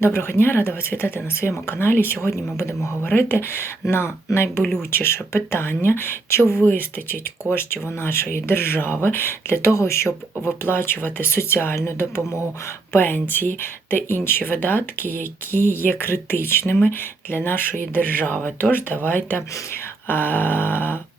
Доброго дня, рада вас вітати на своєму каналі. Сьогодні ми будемо говорити на найболючіше питання, чи вистачить коштів у нашої держави для того, щоб виплачувати соціальну допомогу, пенсії та інші видатки, які є критичними для нашої держави. Тож давайте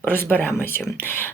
розберемося.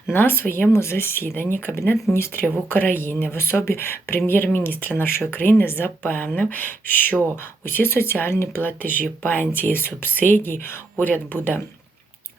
На своєму засіданні Кабінет міністрів України в особі прем'єр-міністра нашої країни запевнив, що усі соціальні платежі, пенсії, субсидії уряд буде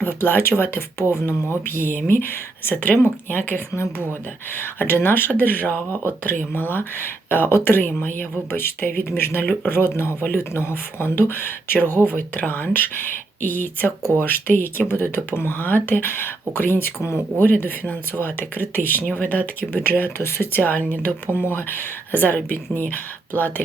виплачувати в повному об'ємі, затримок ніяких не буде. Адже наша держава отримала, е, отримає, вибачте, від Міжнародного валютного фонду черговий транш. І це кошти, які будуть допомагати українському уряду фінансувати критичні видатки бюджету, соціальні допомоги, заробітні плати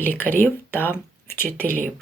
лікарів та вчителів.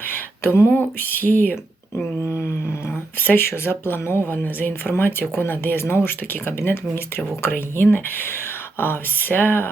Тому всі все, що заплановане за інформацією, яку надає знову ж таки Кабінет міністрів України, все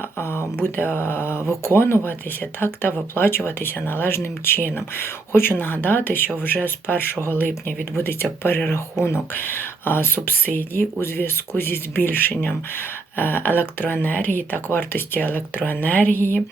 буде виконуватися так та виплачуватися належним чином. Хочу нагадати, що вже з 1 липня відбудеться перерахунок субсидій у зв'язку зі збільшенням е, електроенергії та вартості електроенергії.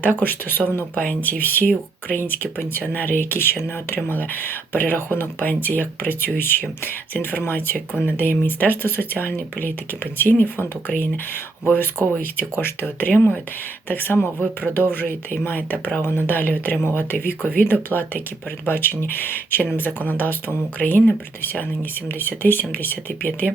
Також стосовно пенсій, всі українські пенсіонери, які ще не отримали перерахунок пенсії, як працюючі, з інформацією, яку надає Міністерство соціальної політики, Пенсійний фонд України, обов'язково їх ці кошти отримують. Так само ви продовжуєте і маєте право надалі отримувати вікові доплати, які передбачені чинним законодавством України при досягненні 70, 75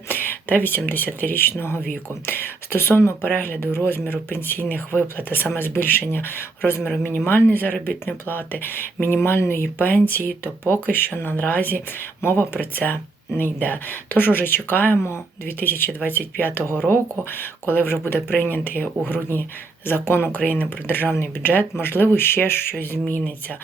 та 80-річного віку. Стосовно перегляду розміру пенсійних виплат, а саме збільшення розміру мінімальної заробітної плати, мінімальної пенсії, то поки що наразі мова про це не йде. Тож уже чекаємо 2025 року, коли вже буде прийнятий у грудні закон України про державний бюджет, можливо, ще щось зміниться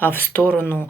в сторону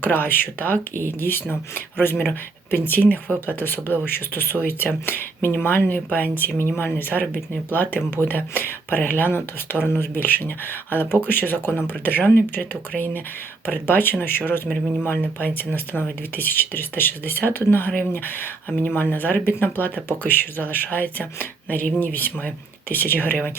кращу, так і дійсно розмір пенсійних виплат, особливо що стосується мінімальної пенсії, мінімальної заробітної плати, буде переглянуто в сторону збільшення. Але поки що законом про державний бюджет України передбачено, що розмір мінімальної пенсії настановить 2361 гривня, а мінімальна заробітна плата поки що залишається на рівні 8 тисяч гривень.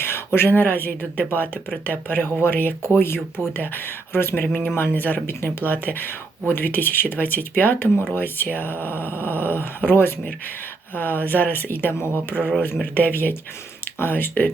Уже наразі йдуть дебати про те, переговори, якою буде розмір мінімальної заробітної плати у 2025 році. Розмір зараз йде мова про розмір 9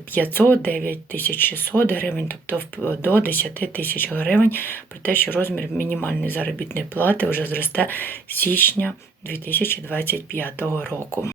500, 9600 гривень, тобто до 10 тисяч гривень, про те, що розмір мінімальної заробітної плати вже зросте з січня 2025 року.